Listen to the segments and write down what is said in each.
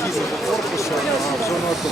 корпусу а, в зону АТО.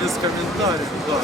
Без комментариев, да.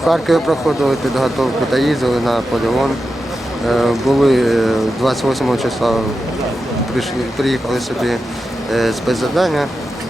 В Харкові проходили підготовку та їздили на полігон. Е, Були е, 28 числа, приїхали собі е, спецзадання,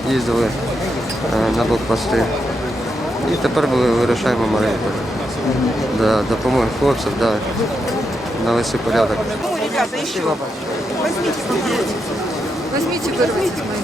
їздили е, на блокпости. І тепер ми вирішаємо Маріуполь. Да, допомоги хлопцям, да, навести порядок. Ребята, еще. Возьмите, попробуйте. Возьмите, вырвите мои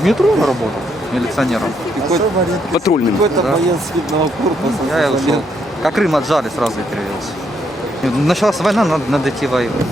В метро на работу милиционером. Патрульным. Какой-то Да. боец видного корпуса. Я и ушел. Как Крым отжали, сразу и перевелся. Началась война, надо, надо идти воевать.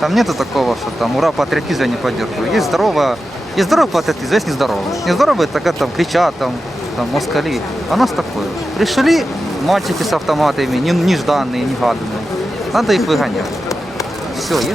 Там нету такого, что там ура, патриотизм я не поддерживаю. Есть здоровая, есть здоровый патриотизм, есть нездоровый. Нездоровый это когда там кричат, там, там москали. А у нас такое. Пришли мальчики с автоматами, не, нежданные, негаданные. Надо их выгонять. Все, и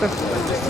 это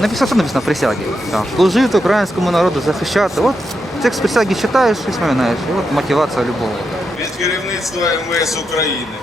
написано, що написано в присягі. Так. Служити українському народу, захищати. От текст присяги читаєш і вспоминаєш. І от мотивація любого. від керівництва МВС України,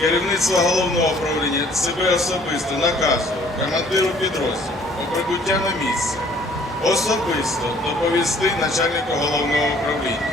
керівництва головного управління себе особисто наказую командиру підрозділу по прибуття на місце особисто доповісти начальнику головного управління.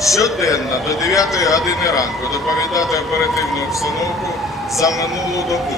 Щоденно до 9 години ранку доповідати оперативну обстановку за минулу добу.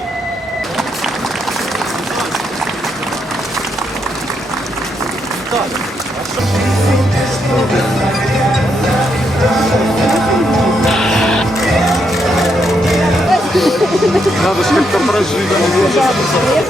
Надо же как-то прожить.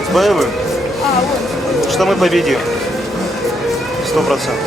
С боевым. Что мы победим. Сто процентов.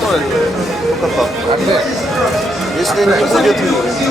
Только так. Если не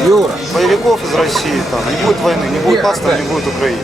будет боевиков из России, там, не будет войны, не будет нас, там не будет Украины.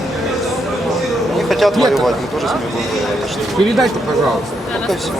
Они хотят воевать, мы тоже с ними будем воевать. Передайте, пожалуйста. Только все.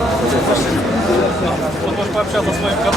Он может пообщаться с моим котом.